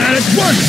that at once!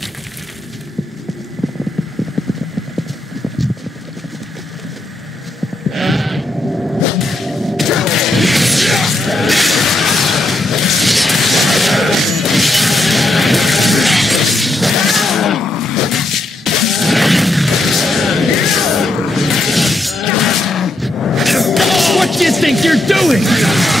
think you're doing?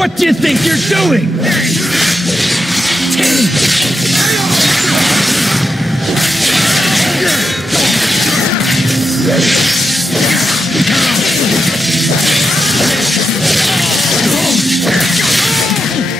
What do you think you're doing?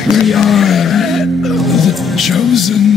We are the chosen.